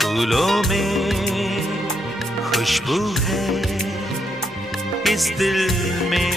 फूलों में खुशबू है। इस दिल में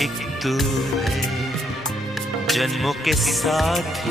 एक तू है। जन्मों के साथ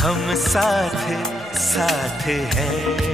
हम साथ साथ है।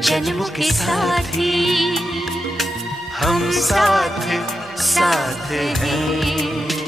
जन्मों के साथ हम साथ साथ हैं।